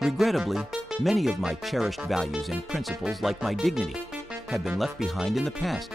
Regrettably, many of my cherished values and principles, like my dignity, have been left behind in the past.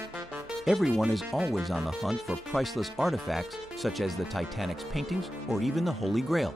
Everyone is always on the hunt for priceless artifacts such as the Titanic's paintings or even the Holy Grail.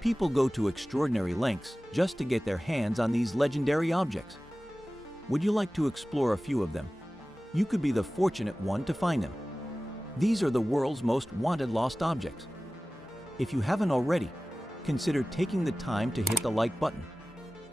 People go to extraordinary lengths just to get their hands on these legendary objects. Would you like to explore a few of them? You could be the fortunate one to find them. These are the world's most wanted lost objects. If you haven't already, consider taking the time to hit the like button.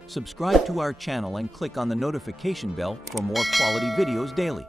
Subscribe to our channel and click on the notification bell for more quality videos daily.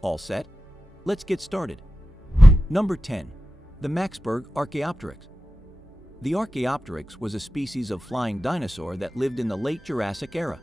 All set? Let's get started. Number 10. The Maxberg Archaeopteryx. The Archaeopteryx was a species of flying dinosaur that lived in the late Jurassic era.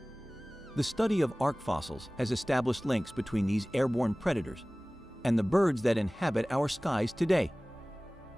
The study of ark fossils has established links between these airborne predators and the birds that inhabit our skies today.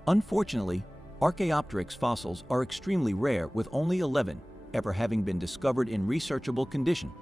Unfortunately, Archaeopteryx fossils are extremely rare with only 11 ever having been discovered in researchable condition.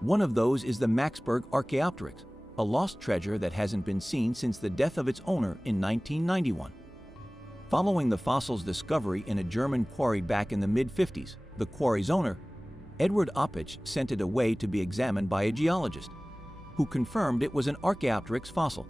One of those is the Maxberg Archaeopteryx, a lost treasure that hasn't been seen since the death of its owner in 1991. Following the fossil's discovery in a German quarry back in the mid-50s, the quarry's owner, Edward Opitsch, sent it away to be examined by a geologist, who confirmed it was an Archaeopteryx fossil.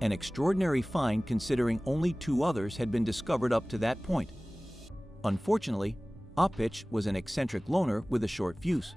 An extraordinary find considering only two others had been discovered up to that point. Unfortunately, Opitsch was an eccentric loner with a short fuse.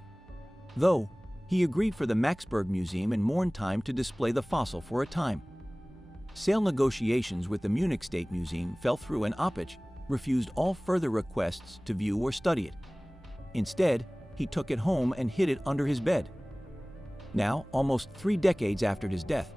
Though, he agreed for the Maxberg Museum in Mornheim to display the fossil for a time. Sale negotiations with the Munich State Museum fell through and Opitsch refused all further requests to view or study it. Instead, he took it home and hid it under his bed. Now, almost three decades after his death,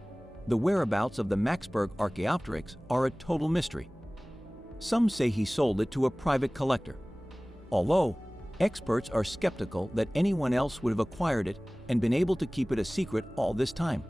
the whereabouts of the Maxberg Archaeopteryx are a total mystery. Some say he sold it to a private collector, although experts are skeptical that anyone else would have acquired it and been able to keep it a secret all this time.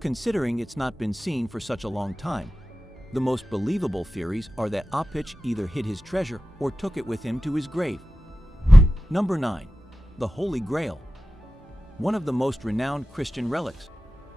Considering it's not been seen for such a long time, the most believable theories are that Opitsch either hid his treasure or took it with him to his grave. Number 9. The Holy Grail One of the most renowned Christian relics.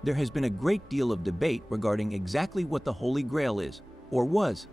There has been a great deal of debate regarding exactly what the Holy Grail is, or was.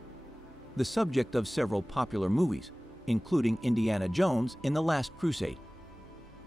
The subject of several popular movies, including Indiana Jones in The Last Crusade.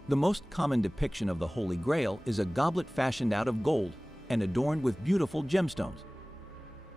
The most common depiction of the Holy Grail is a goblet fashioned out of gold and adorned with beautiful gemstones.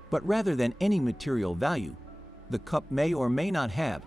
But rather than any material value, the cup may or may not have,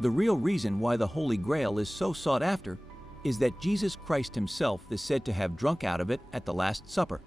the real reason why the Holy Grail is so sought after is that Jesus Christ himself is said to have drunk out of it at the Last Supper.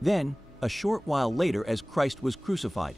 Then, a short while later as Christ was crucified,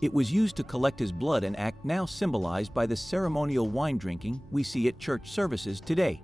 it was used to collect his blood an act now symbolized by the ceremonial wine drinking we see at church services today.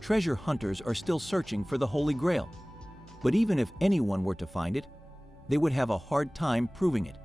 Treasure hunters are still searching for the Holy Grail, but even if anyone were to find it, they would have a hard time proving it.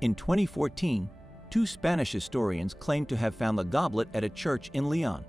In 2014, two Spanish historians claimed to have found the goblet at a church in Leon.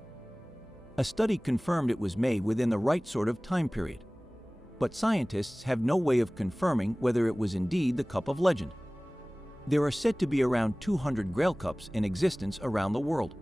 A study confirmed it was made within the right sort of time period, but scientists have no way of confirming whether it was indeed the cup of legend. There are said to be around 200 Grail cups in existence around the world,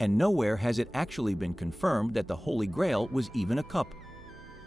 and nowhere has it actually been confirmed that the Holy Grail was even a cup.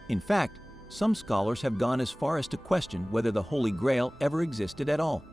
In fact, some scholars have gone as far as to question whether the Holy Grail ever existed at all.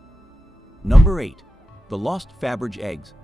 Number 8. The Lost Faberge Eggs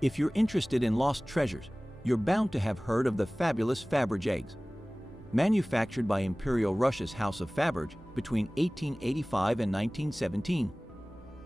If you're interested in lost treasures, you're bound to have heard of the fabulous Faberge eggs. Manufactured by Imperial Russia's House of Faberge between 1885 and 1917,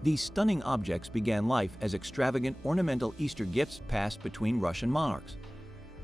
these stunning objects began life as extravagant ornamental Easter gifts passed between Russian monarchs.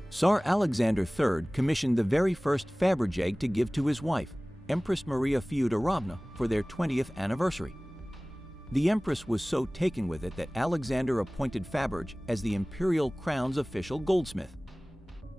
Tsar Alexander III commissioned the very first Faberge egg to give to his wife, Empress Maria Feodorovna, for their 20th anniversary. The Empress was so taken with it that Alexander appointed Faberge as the imperial crown's official goldsmith.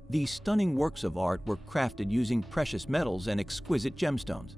These stunning works of art were crafted using precious metals and exquisite gemstones.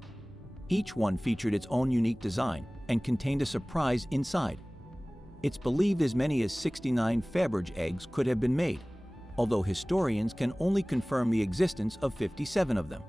Each one featured its own unique design and contained a surprise inside. It's believed as many as 69 Faberge eggs could have been made, although historians can only confirm the existence of 57 of them.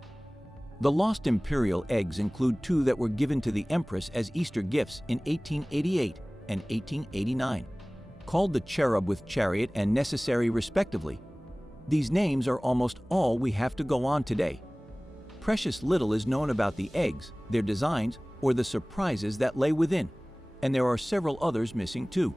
The lost imperial eggs include two that were given to the Empress as Easter gifts in 1888 and 1889. Called the Cherub with Chariot and Necessaire respectively, these names are almost all we have to go on today. Precious little is known about the eggs, their designs, or the surprises that lay within, and there are several others missing too.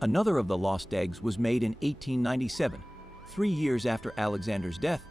Another of the lost eggs was made in 1897, three years after Alexander's death.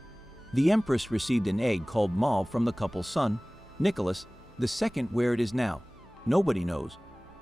The empress received an egg called Mauve from the couple's son, Nicholas, the second where it is now. Nobody knows.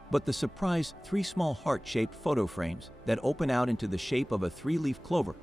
But the surprise three small heart-shaped photo frames that open out into the shape of a three-leaf clover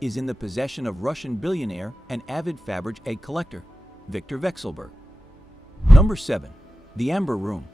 is in the possession of Russian billionaire and avid Faberge egg collector, Victor Vekselberg. Number 7. The Amber Room.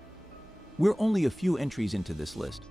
We're only a few entries into this list,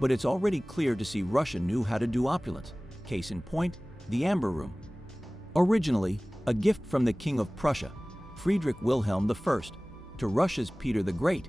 but it's already clear to see Russia knew how to do opulence. Case in point, the Amber Room. Originally, a gift from the King of Prussia, Friedrich Wilhelm I, to Russia's Peter the Great,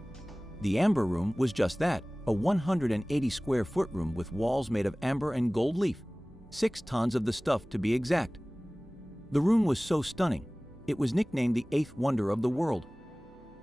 the Amber Room was just that, a 180 square foot room with walls made of amber and gold leaf, six tons of the stuff to be exact. The room was so stunning, it was nicknamed the eighth wonder of the world.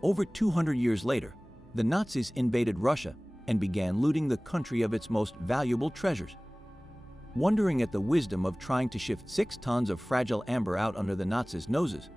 Over 200 years later, the Nazis invaded Russia and began looting the country of its most valuable treasures. Wondering at the wisdom of trying to shift six tons of fragile amber out under the Nazis' noses,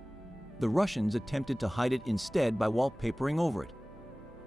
the Russians attempted to hide it instead by wallpapering over it.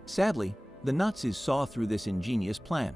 Sadly, the Nazis saw through this ingenious plan.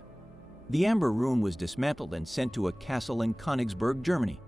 The Amber Room was dismantled and sent to a castle in Königsberg, Germany.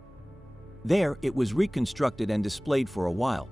There, it was reconstructed and displayed for a while.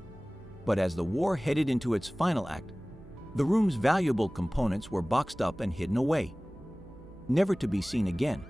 But as the war headed into its final act, the room's valuable components were boxed up and hidden away, never to be seen again.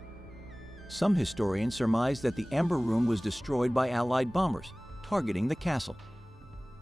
Some historians surmise that the Amber Room was destroyed by Allied bombers targeting the castle,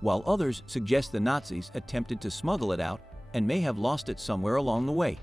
while others suggest the Nazis attempted to smuggle it out and may have lost it somewhere along the way.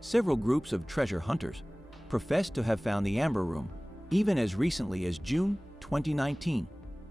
Several groups of treasure hunters profess to have found the Amber Room even as recently as June 2019,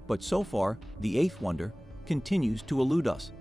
but so far, the eighth wonder continues to elude us.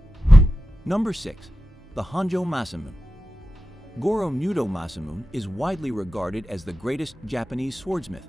Number 6. The Honjo Masamune Goro Muto Masamune is widely regarded as the greatest Japanese swordsmith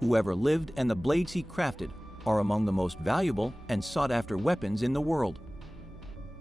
who ever lived and the blades he crafted are among the most valuable and sought-after weapons in the world.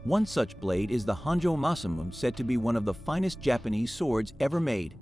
One such blade is the Honjo Masamune said to be one of the finest Japanese swords ever made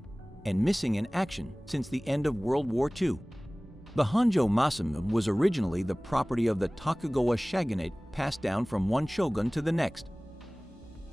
and missing in action since the end of World War II. The Honjo Masamune was originally the property of the Tokugawa shogunate passed down from one shogun to the next.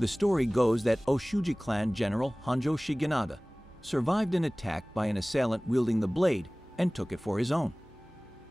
The story goes that Oshuji clan general Honjo Shigenaga survived an attack by an assailant wielding the blade and took it for his own.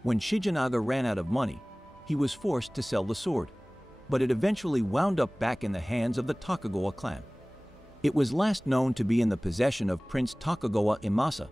When Shigenaga ran out of money, he was forced to sell the sword, but it eventually wound up back in the hands of the Tokugawa clan. It was last known to be in the possession of Prince Tokugawa Iemasa,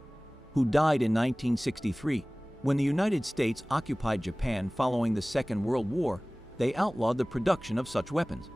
who died in 1963. When the United States occupied Japan following the Second World War, they outlawed the production of such weapons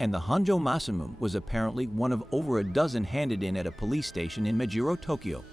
and the Honjo Masamune was apparently one of over a dozen handed in at a police station in Mejiro, Tokyo.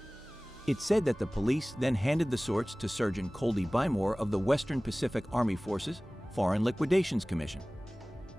It's said that the police then handed the swords to Surgeon Coldy Bimore of the Western Pacific Army Forces Foreign Liquidations Commission.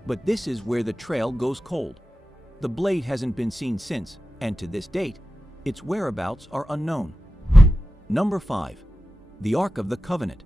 But this is where the trail goes cold. The blade hasn't been seen since, and to this date, its whereabouts are unknown. Number 5. The Ark of the Covenant.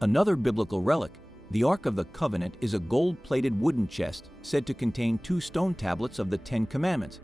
Another biblical relic the Ark of the Covenant is a gold-plated wooden chest said to contain two stone tablets of the Ten Commandments,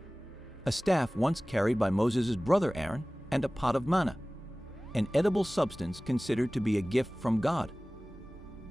a staff once carried by Moses' brother Aaron, and a pot of manna, an edible substance considered to be a gift from God.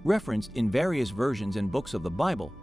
Referenced in various versions and books of the Bible,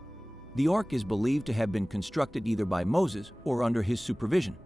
the ark is believed to have been constructed either by Moses or under his supervision.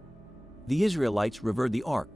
The Israelites revered the ark,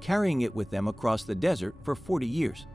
carrying it with them across the desert for 40 years.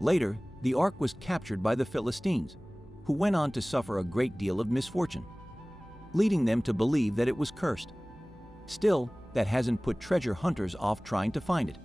Later, the ark was captured by the Philistines, who went on to suffer a great deal of misfortune, leading them to believe that it was cursed. Still, that hasn't put treasure hunters off trying to find it.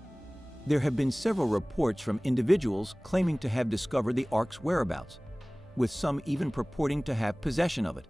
There have been several reports from individuals claiming to have discovered the ark's whereabouts, with some even purporting to have possession of it.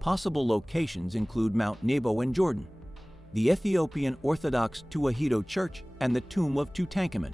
Possible locations include Mount Nebo in Jordan, the Ethiopian Orthodox Tewahedo Church, and the tomb of Tutankhamun.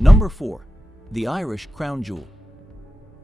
Number 4 the Irish Crown Jewel.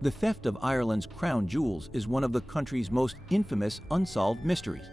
The theft of Ireland's crown jewels is one of the country's most infamous unsolved mysteries.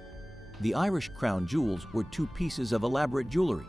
The Irish crown jewels were two pieces of elaborate jewelry,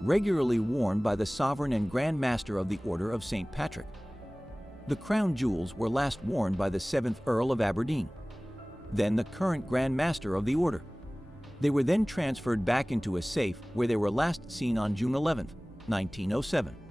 regularly worn by the sovereign and Grand Master of the Order of St. Patrick. The crown jewels were last worn by the 7th Earl of Aberdeen, then the current Grand Master of the Order. They were then transferred back into a safe where they were last seen on June 11, 1907.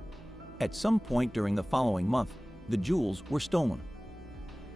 At some point during the following month, the jewels were stolen.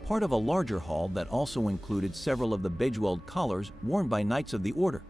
Part of a larger haul that also included several of the Bejeweled collars worn by Knights of the Order.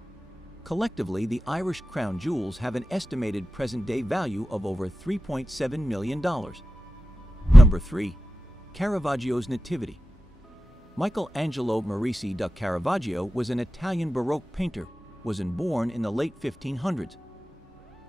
Collectively, the Irish crown jewels have an estimated present-day value of over $3.7 million. Number 3. Caravaggio's Nativity Michelangelo Merisi da Caravaggio was an Italian Baroque painter, was born in the late 1500s.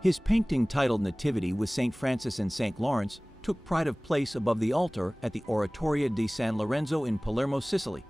His painting titled Nativity with St. Francis and St. Lawrence took pride of place above the altar at the Oratorio di San Lorenzo in Palermo, Sicily,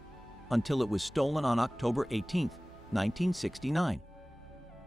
until it was stolen on October 18, 1969.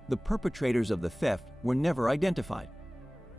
The perpetrators of the theft were never identified,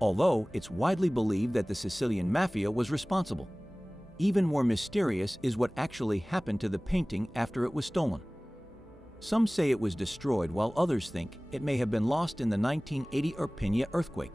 although it's widely believed that the Sicilian mafia was responsible. Even more mysterious is what actually happened to the painting after it was stolen. Some say it was destroyed while others think it may have been lost in the 1980 Irpinia earthquake.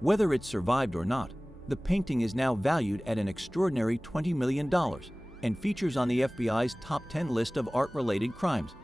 Whether it survived or not, the painting is now valued at an extraordinary $20 million and features on the FBI's top 10 list of art-related crimes.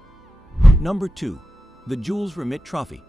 Number 2. The Jules Rimet Trophy.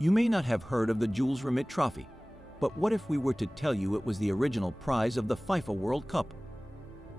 You may not have heard of the Jules Rimet Trophy, but what if we were to tell you it was the original prize of the FIFA World Cup?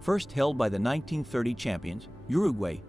First held by the 1930 champions, Uruguay,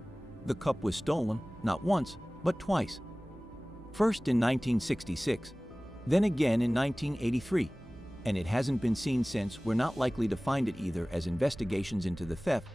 the cup was stolen not once, but twice. First in 1966, then again in 1983, and it hasn't been seen since we're not likely to find it either as investigations into the theft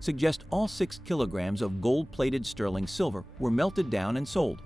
suggest all 6 kilograms of gold-plated sterling silver were melted down and sold.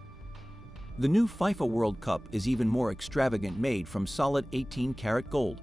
The new FIFA World Cup is even more extravagant made from solid 18 karat gold.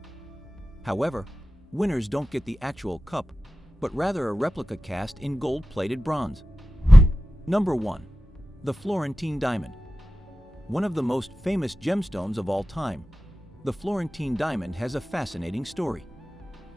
However, winners don't get the actual cup, but rather a replica cast in gold-plated bronze. Number 1. The Florentine Diamond One of the most famous gemstones of all time, the Florentine Diamond has a fascinating story.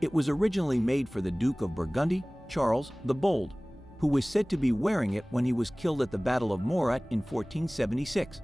It was originally made for the Duke of Burgundy, Charles the Bold, who was said to be wearing it when he was killed at the Battle of Morat in 1476.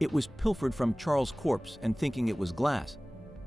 It was pilfered from Charles' corpse and thinking it was glass.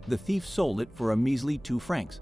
The thief sold it for a measly two francs.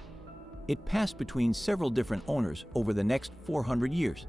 It passed between several different owners over the next 400 years,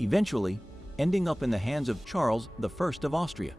eventually ending up in the hands of Charles I of Austria.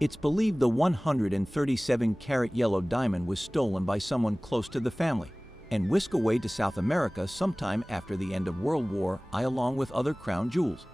It's believed the 137 carat yellow diamond was stolen by someone close to the family and whisk away to South America sometime after the end of World War I along with other crown jewels.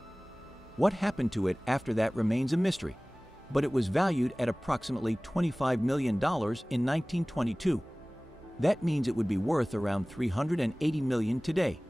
What happened to it after that remains a mystery, but it was valued at approximately $25 million in 1922. That means it would be worth around $380 million today.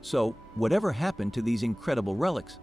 So, whatever happened to these incredible relics?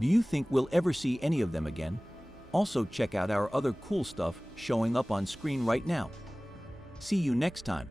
Do you think we'll ever see any of them again? Also check out our other cool stuff showing up on screen right now. See you next time.